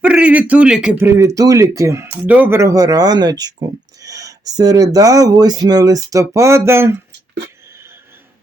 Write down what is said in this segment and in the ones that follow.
Привітуліки, привітуліки, доброго раночку. Середа, 8 листопада.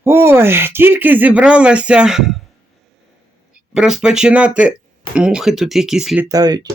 Ой, тільки зібралася розпочинати. Мухи тут якісь літають.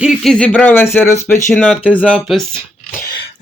Тільки зібралася розпочинати запис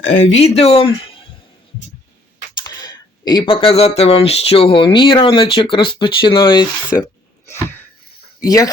е, відео і показати вам, з чого мій раночок розпочинається. Як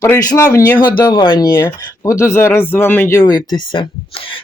прийшла в негодування. Буду зараз з вами ділитися.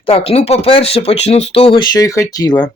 Так, ну, по-перше, почну з того, що і хотіла.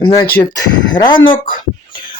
Значить, ранок,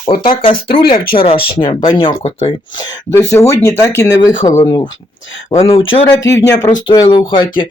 ота каструля вчорашня, баняк отой, до сьогодні так і не вихолонув. Воно вчора півдня простояло в хаті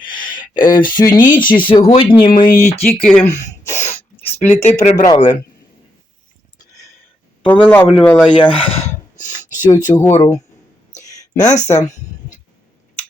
е, всю ніч, і сьогодні ми її тільки з пліти прибрали. Повилавлювала я всю цю гору м'яса.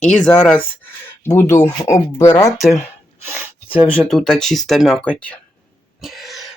І зараз буду оббирати. Це вже тут чиста м'якоть.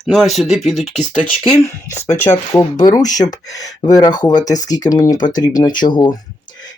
Ну, а сюди підуть кісточки. Спочатку обберу, щоб вирахувати, скільки мені потрібно чого.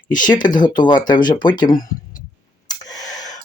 І ще підготувати, а вже потім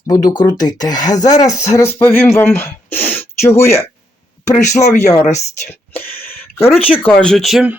буду крутити. А зараз розповім вам, чого я прийшла в ярость. Коротше кажучи,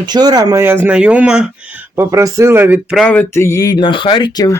Вчора моя знайома попросила відправити їй на Харків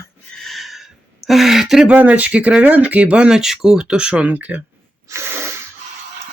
три баночки кров'янки і баночку тушонки.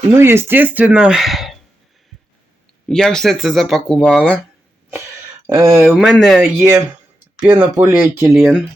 Ну, звісно, я все це запакувала. Е, У мене є пенополіетилен.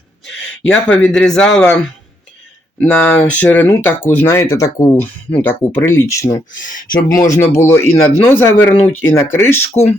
Я повідрізала на ширину таку, знаєте, таку, ну, таку прилічну, щоб можна було і на дно завернути, і на кришку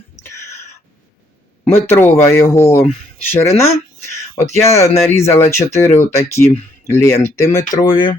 метрова його ширина. От я нарізала 4 отакі ленти метрові.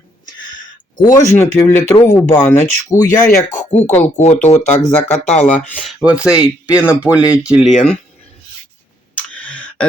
Кожну півлітрову баночку я, як куколку, ото отак закатала в оцей пенополіетилен.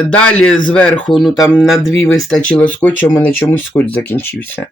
Далі зверху, ну там на дві вистачило скотчу, у мене чомусь скотч закінчився.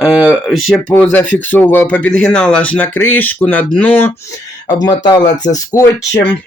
Е, ще позафіксовувала, попідгинала аж на кришку, на дно, обмотала це скотчем.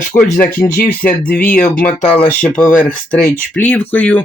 Скотч закінчився, дві обмотала ще поверх стрейч плівкою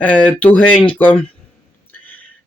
е, тугенько.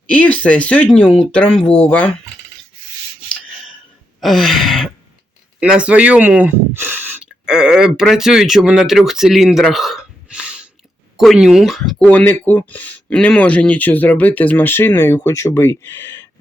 І все. Сьогодні утром Вова е, на своєму е, працюючому на трьох циліндрах коню, конику, не може нічого зробити з машиною, хоч би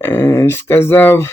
е, сказав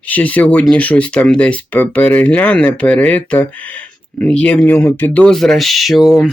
ще сьогодні щось там десь перегляне, перета. Є в нього підозра, що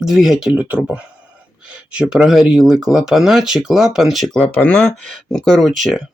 двигателю труба. Що прогоріли клапана, чи клапан, чи клапана. Ну, коротше,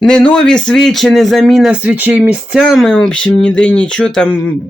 не нові свічі, не заміна свічей місцями. В общем, ніде нічого там.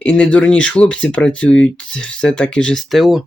І не дурні ж хлопці працюють, все таки ж СТО.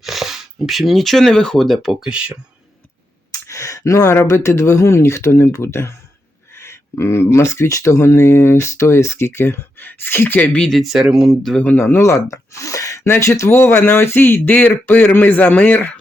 В общем, нічого не виходить поки що. Ну, а робити двигун ніхто не буде. Москвич того не стоїть, скільки скільки обійдеться ремонт двигуна. Ну, ладно. Значить, Вова на оцій дир, пир, ми за мир.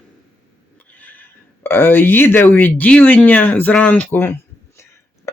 Е, їде у відділення зранку,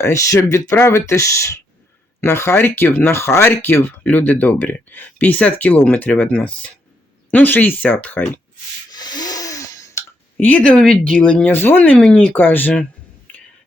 е, щоб відправити ж на Харків, на Харків, люди добрі. 50 кілометрів від нас. Ну, 60 хай. Їде у відділення, дзвонить мені і каже.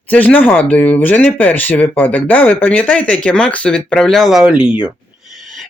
Це ж нагадую, вже не перший випадок. Да? Ви пам'ятаєте, як я Максу відправляла олію?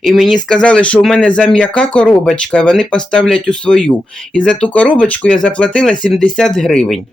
І мені сказали, що у мене зам'яка коробочка, вони поставлять у свою. І за ту коробочку я заплатила 70 гривень.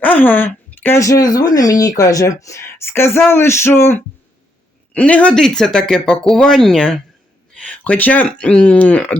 Ага, каже, дзвони мені і каже, сказали, що не годиться таке пакування. Хоча,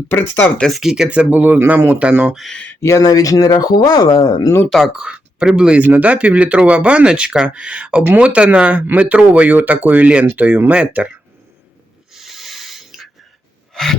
представте, скільки це було намотано, я навіть не рахувала, ну так, приблизно, да? півлітрова баночка обмотана метровою такою лентою, метр.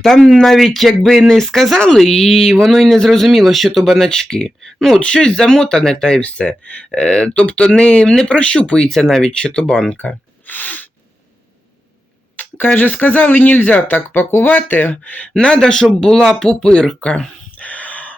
Там навіть якби не сказали, і воно й не зрозуміло, що то баночки. Ну, от щось замотане та й все. Е, тобто не не прощупується навіть, що то банка. Каже, сказали, нельзя так пакувати, треба, щоб була пупирка.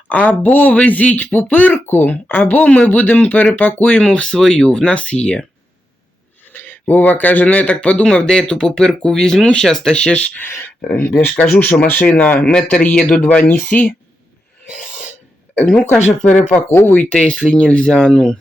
Або везіть пупирку, або ми будемо перепакуємо в свою, в нас є. Вова каже, ну я так подумав, де я ту пупирку візьму зараз, та ще ж, е, я ж кажу, що машина метр їду, два несі. Ну, каже, перепаковуйте, якщо нельзя, ну.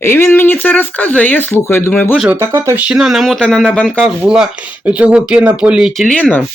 І він мені це розказує, я слухаю, думаю, боже, отака товщина намотана на банках була цього пенополіетилена.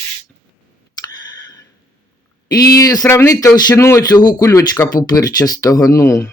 І сравнити толщину цього кульочка пупирчастого, ну,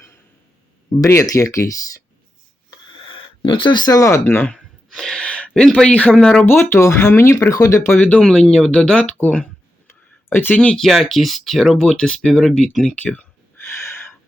бред якийсь. Ну, це все ладно. Він поїхав на роботу, а мені приходить повідомлення в додатку. Оцініть якість роботи співробітників.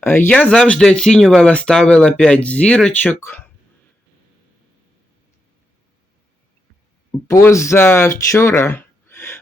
Е, Я завжди оцінювала, ставила 5 зірочок. Позавчора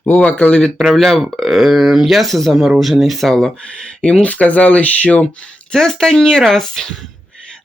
Вова, коли відправляв е, м'ясо заморожене сало, йому сказали, що це останній раз.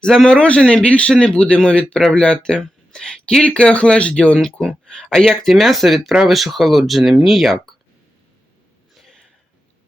Заморожене більше не будемо відправляти. Тільки охлажденку. А як ти м'ясо відправиш охолодженим? Ніяк.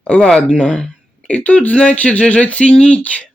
Ладно. І тут, значить, же ж оцініть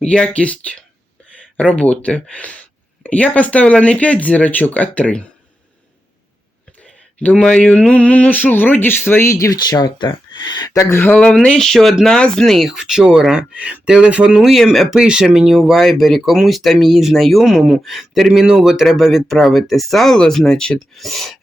якість роботи. Я поставила не 5 зірочок, а 3. Думаю, ну, ну, ну що, вроді ж свої дівчата. Так головне, що одна з них вчора телефонує, пише мені у вайбері комусь там її знайомому, терміново треба відправити сало, значить,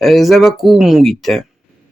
е, завакуумуйте.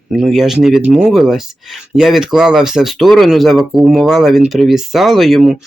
Ну, я ж не відмовилась. Я відклала все в сторону, завакуумувала, він привіз сало йому,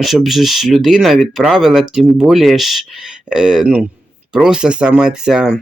щоб ж людина відправила, тим більше ж, е, ну, просто сама ця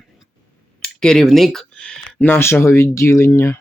керівник нашого відділення.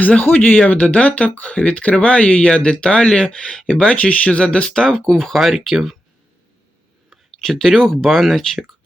Заходжу я в додаток, відкриваю я деталі і бачу, що за доставку в Харків чотирьох баночок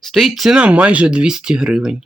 стоїть ціна майже 200 гривень.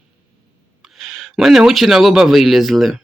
У мене очі на лоба вилізли.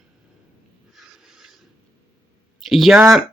Я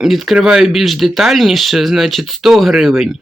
відкриваю більш детальніше, значить, 100 гривень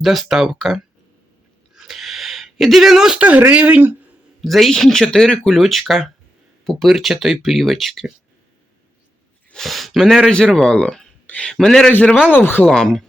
доставка. І 90 гривень за їхні 4 кульочка пупирчатої плівочки. Мене розірвало. Мене розірвало в хлам.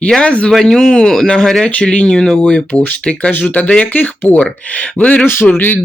Я дзвоню на гарячу лінію нової пошти і кажу, та до яких пор? Ви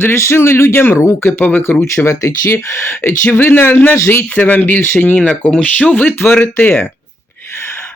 рішили людям руки повикручувати, чи, чи ви на, нажиться вам більше ні на кому? Що ви творите?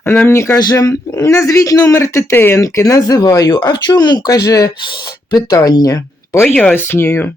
Вона мені каже, назвіть номер ТТНки, називаю. А в чому, каже, питання? Пояснюю.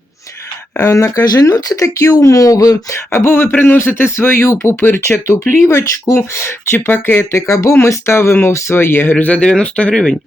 Вона каже: ну, це такі умови. Або ви приносите свою пупирчату плівочку чи пакетик, або ми ставимо в своє. Говорю, за 90 гривень.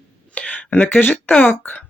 Вона каже, так.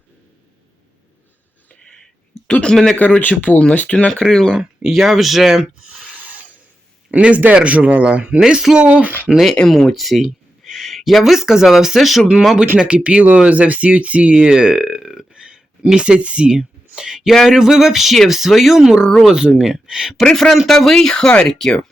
Тут мене, коротше, повністю накрило. Я вже не здержувала ні слов, ні емоцій. Я висказала все, що, мабуть, накипіло за всі ці е, місяці. Я говорю, ви вообще в своєму розумі прифронтовий Харків.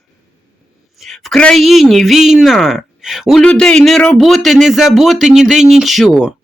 В країні війна. У людей ні роботи, ні заботи, ніде нічого.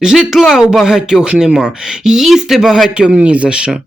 Житла у багатьох нема, їсти багатьом ні за що.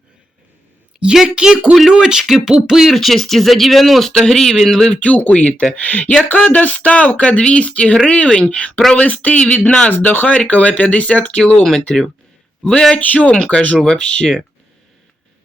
Які кульочки пупирчасті за 90 гривень ви втюкуєте? Яка доставка 200 гривень провести від нас до Харкова 50 кілометрів? Ви о чому кажу вообще?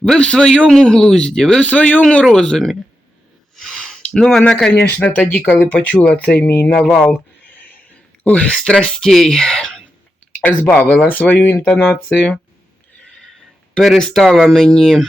Ви в своєму глузді, ви в своєму розумі. Ну, вона, звісно, тоді, коли почула цей мій навал ой, страстей, збавила свою інтонацію, перестала мені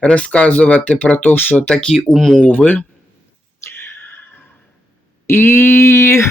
розказувати про те, що такі умови. І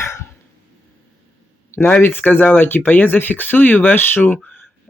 навіть сказала, типа, я зафіксую вашу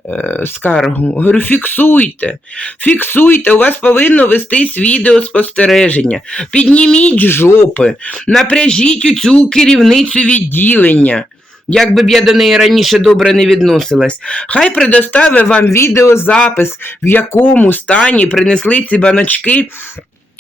е, скаргу. Говорю, фіксуйте, фіксуйте, у вас повинно вестись відеоспостереження. Підніміть жопи, напряжіть у цю керівницю відділення. Як би б я до неї раніше добре не відносилась, хай предоставить вам відеозапис, в якому стані принесли ці баночки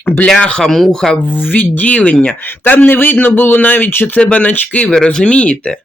бляха, муха, відділення. Там не видно було навіть, що це баначки, ви розумієте?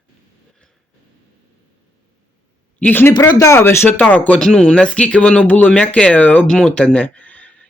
Їх не продавиш отак, от, ну, наскільки воно було м'яке обмотане.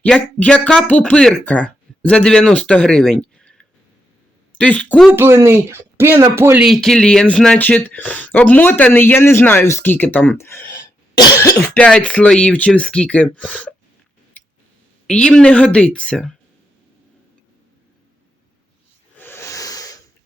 Як, яка пупирка за 90 гривень? Тобто куплений пенополіетилен, значить, обмотаний, я не знаю, скільки там, в 5 слоїв чи в скільки. Їм не годиться.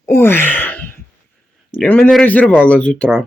Ой, мене розірвало з утра.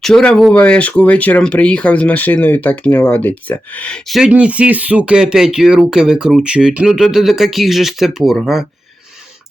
Вчора Вова Ешку вечором приїхав з машиною, так не ладиться. Сьогодні ці суки опять руки викручують. Ну, то до, яких же ж це пор, га?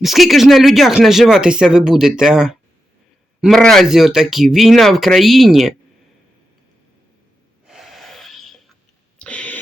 Скільки ж на людях наживатися ви будете, а? Мразі отакі, війна в країні.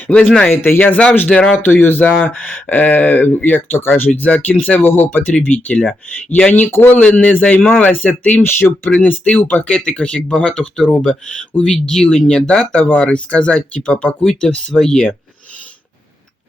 Ви знаєте, я завжди ратую за, е, як то кажуть, за кінцевого потребітеля. Я ніколи не займалася тим, щоб принести у пакетиках, як багато хто робить, у відділення да, товари, сказати, типа, пакуйте в своє.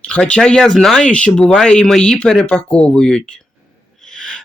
Хоча я знаю, що буває і мої перепаковують.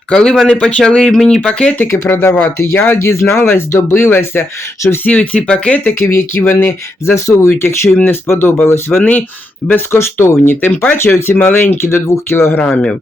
Коли вони почали мені пакетики продавати, я дізналась, добилася, що всі ці пакетики, в які вони засовують, якщо їм не сподобалось, вони безкоштовні. Тим паче оці маленькі до 2 кілограмів.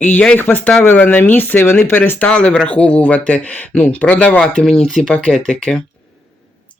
І я їх поставила на місце, і вони перестали враховувати, ну, продавати мені ці пакетики.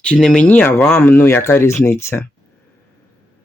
Чи не мені, а вам, ну яка різниця?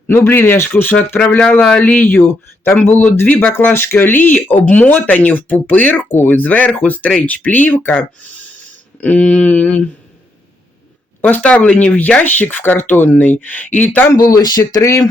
Ну, блін, я ж що відправляла олію. Там було дві баклажки олії, обмотані в пупирку, зверху стрейч плівка, поставлені в ящик в картонний, і там було ще три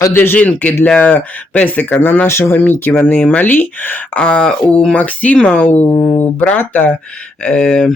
одежинки для песика. На нашого Мікі вони малі, а у Максима, у брата, е,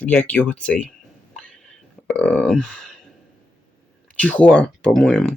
як його цей? Е, Чихуа, по-моєму.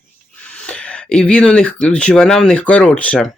І він у них, чи вона в них коротша.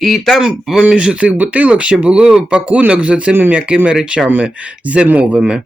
І там, поміж цих бутилок, ще було пакунок з цими м'якими речами зимовими.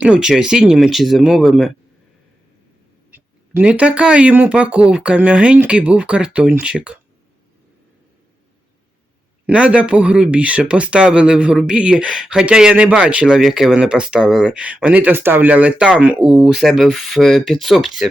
Ну, чи осінніми, чи зимовими. Не така йому упаковка, м'ягенький був картончик. Надо погрубіше. Поставили в грубі, хоча я не бачила, в яке вони поставили. Вони то ставляли там, у себе в е, підсобці.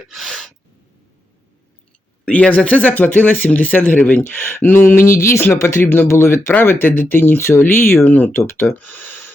Я за це заплатила 70 гривень. Ну, мені дійсно потрібно було відправити дитині цю олію. Ну, тобто,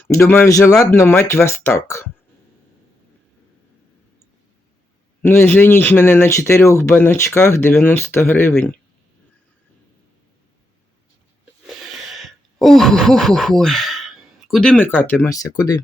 думаю, вже ладно, мать вас так. Ну, извиніть мене на чотирьох баночках 90 гривень. Ох ох ох ох Куди ми катимося? Куди?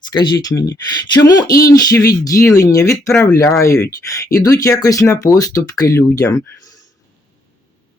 Скажіть мені, чому інші відділення відправляють, ідуть якось на поступки людям?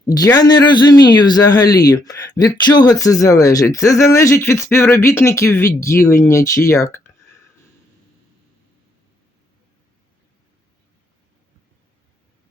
Я не розумію взагалі, від чого це залежить. Це залежить від співробітників відділення чи як.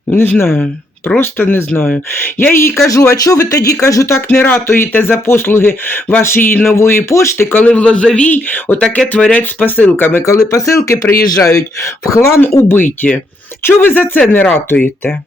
Не знаю. Просто не знаю. Я їй кажу, а чого ви тоді кажу, так не ратуєте за послуги вашої нової пошти, коли в Лозовій отаке творять з посилками, коли посилки приїжджають в хлам убиті. Чого ви за це не ратуєте?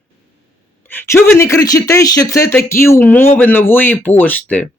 Чого ви не кричите, що це такі умови нової пошти?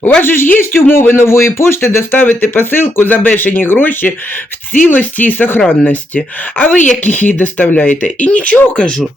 У вас же ж є умови нової пошти доставити посилку за бешені гроші в цілості і сохранності. А ви яких її доставляєте? І нічого кажу.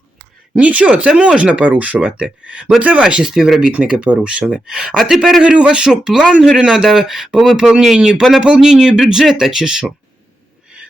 Нічого, це можна порушувати, бо це ваші співробітники порушили. А тепер, говорю, у вас що, план, говорю, надо по виповненню, по наповненню бюджету чи що?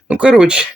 Ну, коротше,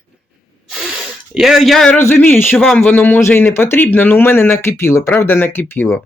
я, я розумію, що вам воно може і не потрібно, але у мене накипіло, правда, накипіло.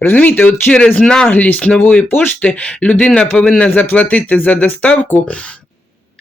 Розумієте, от через наглість нової пошти людина повинна заплатити за доставку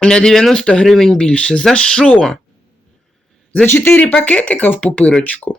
на 90 гривень більше. За що? За 4 пакетика в пупирочку?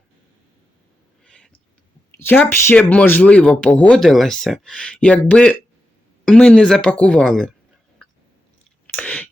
Я б ще б, можливо, погодилася, якби ми не запакували.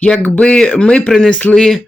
Якби ми принесли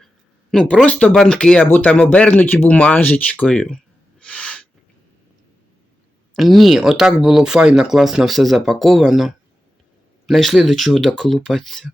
ну, просто банки або там обернуті бумажечкою. Ні, отак було файно, класно все запаковано. Найшли до чого доколупатися.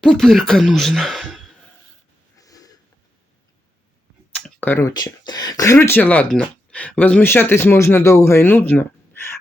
Пупирка нужна. Коротше. Коротше, ладно. Возмущатись можна довго і нудно,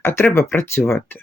а треба працювати.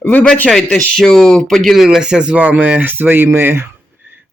Вибачайте, що поділилася з вами своїми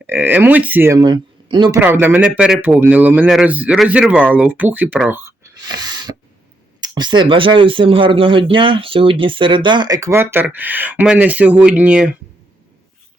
е, емоціями. Ну, правда, мене переповнило, мене роз- розірвало в пух і прах. Все, бажаю всім гарного дня. Сьогодні середа, екватор. У мене сьогодні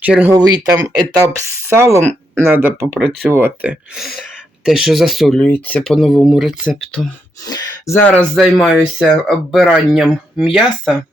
черговий там етап з салом треба попрацювати. Те, що засолюється по новому рецепту. Зараз займаюся оббиранням м'яса,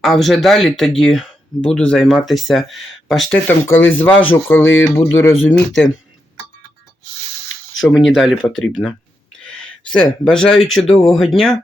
а вже далі тоді буду займатися паштетом, коли зважу, коли буду розуміти, що мені далі потрібно. Все, бажаю чудового дня,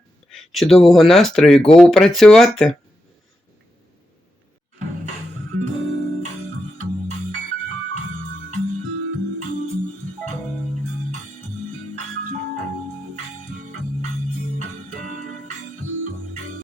чудового настрою, гоу працювати.